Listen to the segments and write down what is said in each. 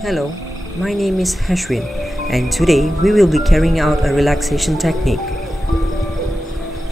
Hello, my name is Hashwin and today we will be carrying out a relaxation technique.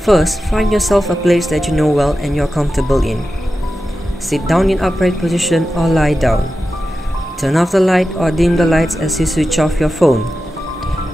First, find yourself a place that you know well and you're comfortable in. Sit down in upright position or lie down. Turn off the light or dim the lights as you switch off your phone.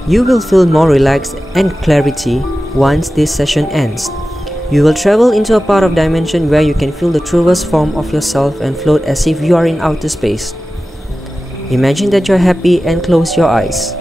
You will feel more relaxed and clarity once this session ends. You will travel into a part of dimension where you can feel the truest form of yourself and float as if you are in outer space. Imagine that you're happy and close your eyes.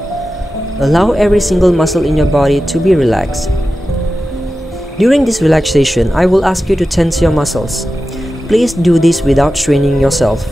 Allow every single muscle in your body to be relaxed. During this relaxation, I will ask you to tense your muscles. Please do this without straining yourself.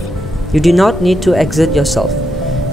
You do not need to exert yourself.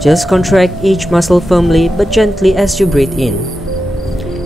Just contract each muscle firmly but gently as you breathe in.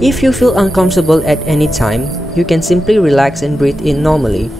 If you feel uncomfortable at any time, you can simply relax and breathe in normally.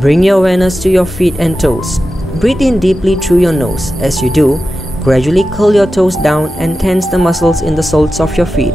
Bring your awareness to your feet and toes. Breathe in deeply through your nose. As you do, gradually curl your toes down and tense the muscles in the soles of your feet.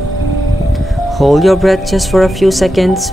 Hold your breath just for a few seconds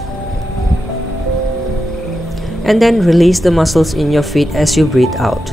and then release the muscles in your feet as you breathe out.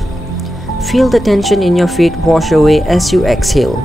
Feel the tension in your feet wash away as you exhale.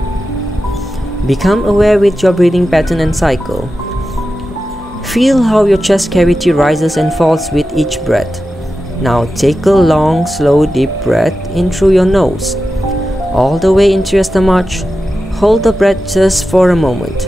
Become aware with your breathing pattern and cycle. Feel how your chest cavity rises and falls with each breath. Now take a long, slow, deep breath in through your nose, all the way into your stomach. Hold the breath just for a moment.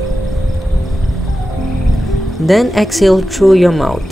Then exhale through your mouth.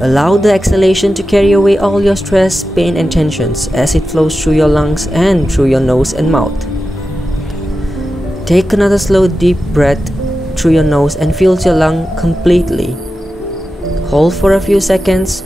Allow the exhalation to carry away all your stress, pain, and tensions as it flows through your lungs and through your nose and mouth. Take another slow, deep breath through your nose and fill your lung completely. Hold for a few seconds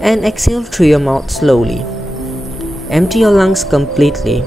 and exhale through your mouth slowly. Empty your lungs completely.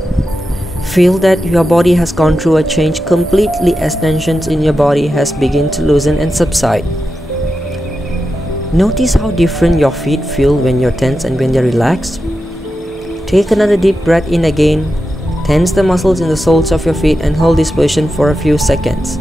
Feel that your body has gone through a change completely as tensions in your body has begun to loosen and subside. Notice how different your feet feel when you're tense and when they're relaxed. Take another deep breath in again. Tense the muscles in the soles of your feet and hold this position for a few seconds.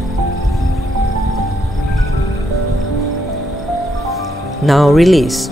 Now release.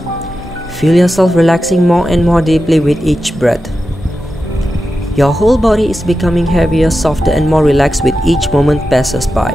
Feel yourself relaxing more and more deeply with each breath. Your whole body is becoming heavier, softer, and more relaxed with each moment passes by.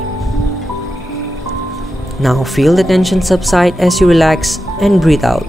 Now feel the tension subside as you relax and breathe out.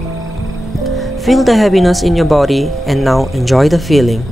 Feel the heaviness in your body and now enjoy the feeling.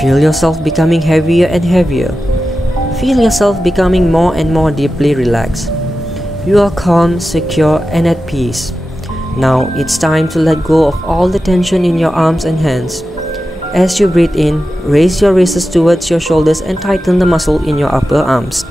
Feel yourself becoming heavier and heavier. Feel yourself becoming more and more deeply relaxed. You are calm, secure, and at peace. Now it's time to let go of all the tension in your arms and hands. As you breathe in, raise your wrists towards your shoulders and tighten the muscle in your upper arms.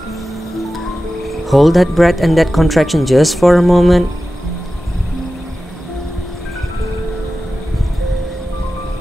Hold that breath and that contraction just for a moment.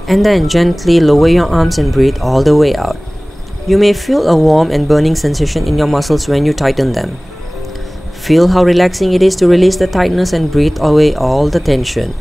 And then gently lower your arms and breathe all the way out. You may feel a warm and burning sensation in your muscles when you tighten them. Feel how relaxing it is to release the tightness and breathe away all the tension.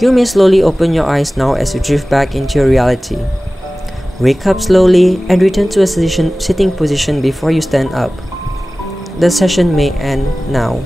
You may slowly open your eyes now as you drift back into your reality. Wake up slowly and return to a sitting position before you stand up. The session may end now.